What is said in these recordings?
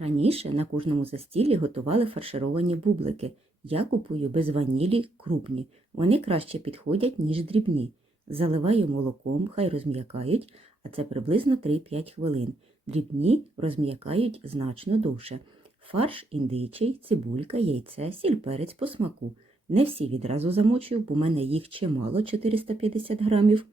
Раніше на кожному застіллі готували фаршировані бублики. Я купую без ванілі крупні. Вони краще підходять, ніж дрібні. Заливаю молоком, хай розм'якають, а це приблизно 3-5 хвилин. Дрібні розм'якають значно довше. Фарш індичий, цибулька, яйце, сіль перець по смаку. Не всі відразу замочую, бо в мене їх чимало 450 грамів.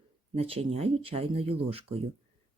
Начиняю чайною ложкою.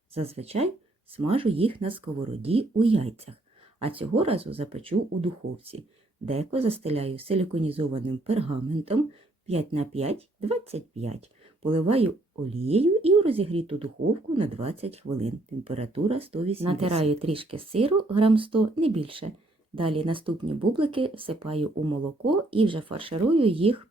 Зазвичай смажу їх на сковороді у яйцях, а цього разу запечу у духовці. Деко застеляю силіконізованим пергаментом 5 на 5 25. Поливаю олією і у розігріту духовку на 20 хвилин. Температура 180. Натираю трішки сиру, грам 100, не більше. Далі наступні бублики всипаю у молоко і вже фарширую їх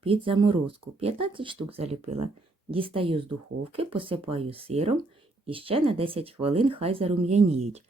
під заморозку. 15 штук заліпила. Дістаю з духовки, посипаю сиром і ще на 10 хвилин хай зарум'яніють.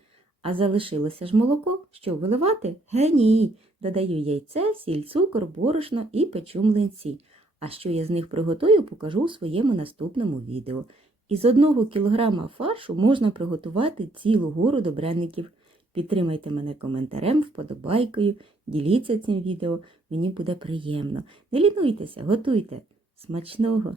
А залишилося ж молоко, що виливати? Ге ні. Додаю яйце, сіль, цукор, борошно і печу млинці. А що я з них приготую, покажу у своєму наступному відео. Із одного кілограма фаршу можна приготувати цілу гору добреників. Підтримайте мене коментарем, вподобайкою, діліться цим відео, мені буде приємно. Не лінуйтеся, готуйте. Смачного!